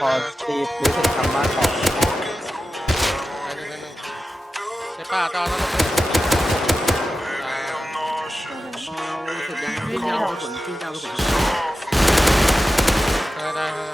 พอตีรู้สึกทำบ้านต่อ ไปหนึ่งไปหนึ่งในป่าต่อแล้วลูก สุดยังพี่จะเอาผลพี่จะเอาผล ได้ได้ได้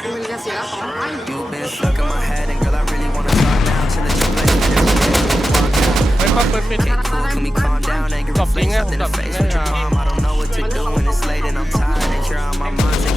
คือมันจะเสียของไป You've been stuck in my head, and girl, I really wanna talk now. Till it's too late, but every day we walk out. ไม่ค่อยปืนปิด Cool, can we calm down? Anger Stop reflects being a- nothing to stop face being with your a- mom. I don't know what to do when it's late and I'm tired. And you're on my mind,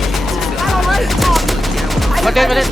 มาเด่นมาเด่น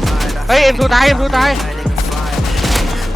เฮ้ยเอ็มทูตายเอ็มทูตาย lighting a fire.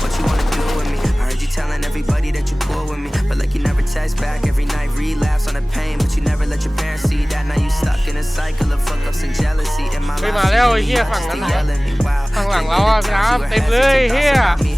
What you wanna do with me? I heard you telling everybody that you cool with me, but like you never text back every night, relapse on the pain, but you never let your parents see that. Now you stuck in a cycle of fuck ups and jealousy. In my เฮ้ย life, มาแล้วไอ้ you เหี้ย just ฝั่งนั้น to yell at me. Wow. ข้างหลังเราอ่ะพี่น้ำเต็มเลยเฮีย Me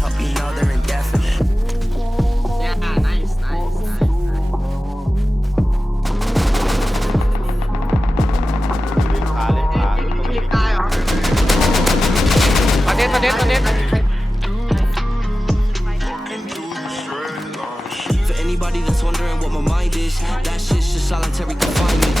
shit's just solitary confinement.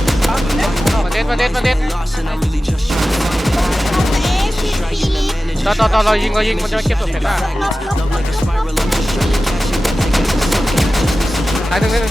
มาเด่นมาเด่นมาเด่น Lost and I'm really just trying to find it. Trying to manage ต่อต่อต่อเรายิงเรายิงมันจะมาเก็บศพเสร็จได้ love like a spiral. I'm just trying to catch it, but I guess it's something I just be surprised. ตายหนึ่งหนึ่ง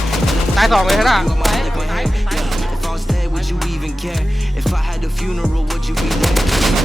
ตายสองเลยใช่ไหม Got my lick on hand. If I was dead, would you even care? If I had a funeral, would you be there?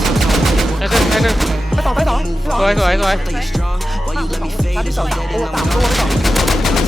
Sometimes I wonder ตายหนึ่งตายหนึ่งไม่ต่อไม่ต่อสวยสวยสวย why you're strong, why you let me fade as I'm dead ตัว and สาม I'm ตัว gone.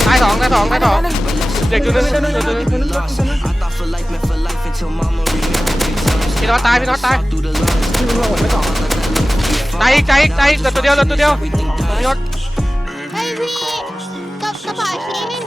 ไม่ต่อตายสองตายสองตายสอง เด็กจุดหนึ่งจุดหนึ่งจุดหนึ่งพี่น็อตตายพี่น็อตตาย Saw through the lines. ที่มึงหมดไม่ต่อตายอีกตายอีกตายอีกเหลือตัวเดียวเหลือตัวเดียวพี่น็อตเฮ้ยพี่กับกระเป๋าชิ้น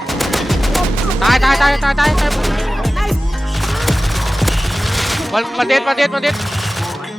ตายตายตายตายตายตายมันมันเด็ดมันเด็ดมันเด็ด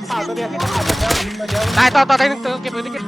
ขาตัวเดียวที่ต้องขาตัวเดียต่อต่อตายหนึ่งตัวเก็บเลยเก็บ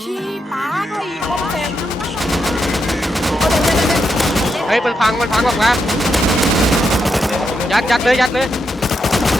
ชี้ปากไอ้คอมเซ็ปต์เฮ้ยมันพังมันพังหรอกนะยัดยัดเลยยัดเลย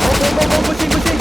โอ้โหโอ้โหกูชิงกูชิง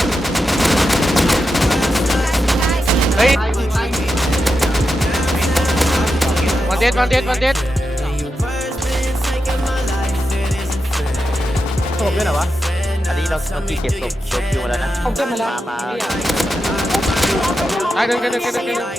เฮ้ยตายตายมันเด็ดมันเด็ดมันเด็ดศพด้วยเหรอวะ อันนี้เราเรากี่เก็บศพศพอยู่แล้วนะผมเก็บมาแล้ว มาตายหนึ่งตายหนึ่งตายหนึ่งตายหนึ่ง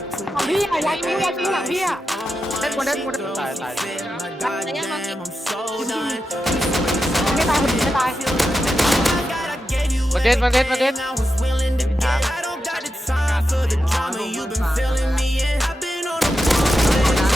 พี่อะยายคิ้วยายคิ้วหลังพี่อะเล่นคนเล่นคนตายตายแต่ยังน้องกินไม่ตายคนดีไม่ตายมันเด็ดมันเด็ดมันเด็ด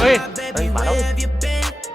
เฮ้ยเฮ้ยมาแล้ว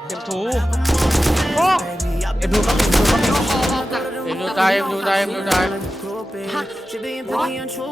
เอ็มทูเอ็มดูต้องดูต้องดูเอ็มทูตายเอ็ม ทูตายเอ็มทูตาย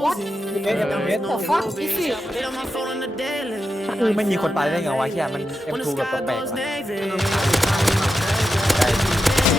วัดเอ็มเอ็มเอ็มแต่ฟัดอีสิคือไม่มีคนตายได้ไงวะเฮียมันเอ็มทูแบบแปลกๆว่ะ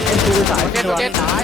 เอ็มทูสายเด็ดเด็ดตาย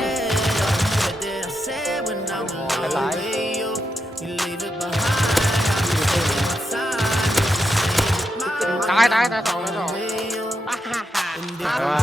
ตายตายตายตายสองตายสองแต่ว่าตายหนึ่งตายหนึ่ง